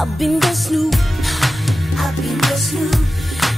abingo snoop. Abindo snoop,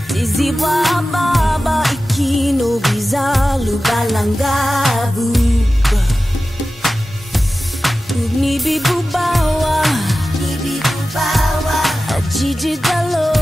Tizibwa baba ikino bizalu balangabu Ugni bibubawa nibi bubawa, Ajiji dalob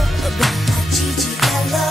achiji galo,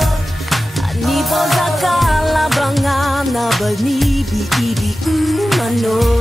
Nipo zakala bangana Banibi ibi umanod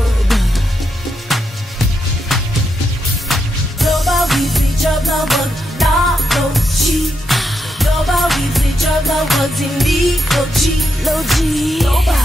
job na wag zindi lo chi lo chi Doba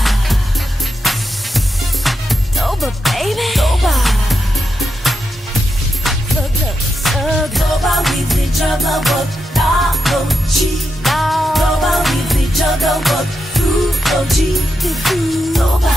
Doba baby Doba Sug sug sug Doba job na wag na no chi Doba wifi job na wag fu lo chi Doba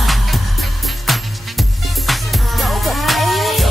Doba baby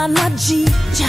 Luba na jija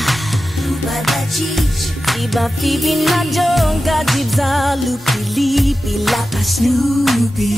lubada chichi, Iba fibi na jonga Jibza lupi lipi Lapa Snoopy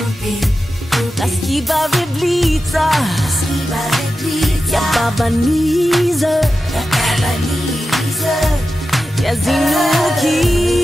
ubi, Naskiba viblita skiba replita, Ya baba niza kabaniza, Ya zinuki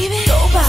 Baby. Doba.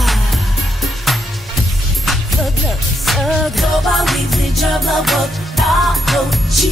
Sug sug sug Doba wifi job na wag na no chi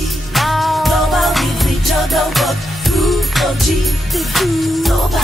Doba wifi job na wag fu no chi Doba.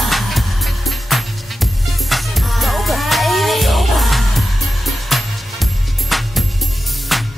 Doba baby. Doba.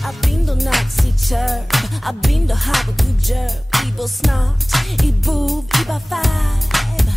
I've been the Nazi chirp. I've been the Habaku jerk. Ibo snort, Ibu, Iba five.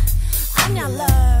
I'm your lord.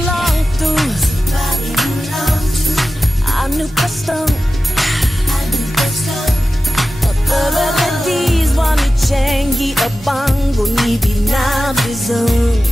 chengi Abango ni binabizong oh,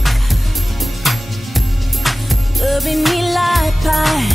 Gabi ni oh, lai pai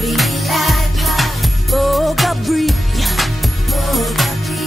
bili lai pai, Boga bri boga pri,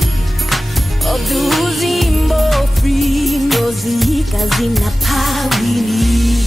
Oduzimbo free Ngozi kazina pawini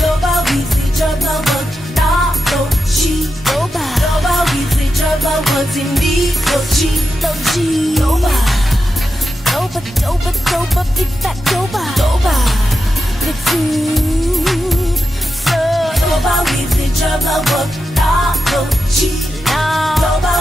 Doba wifi job na wag na no chi Doba Doba wifi job na wag zindi no chi Doba Doba Doba Doba fat Doba. Doba. Big food So Doba job na wag na no chi Doba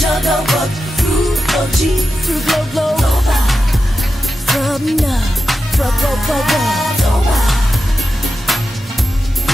job na wag fruit oh, no chi Fruit oh, glow glow Doba. From love From love from oh, love Doba.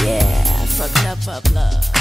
Yeah, fuck love, fuck love.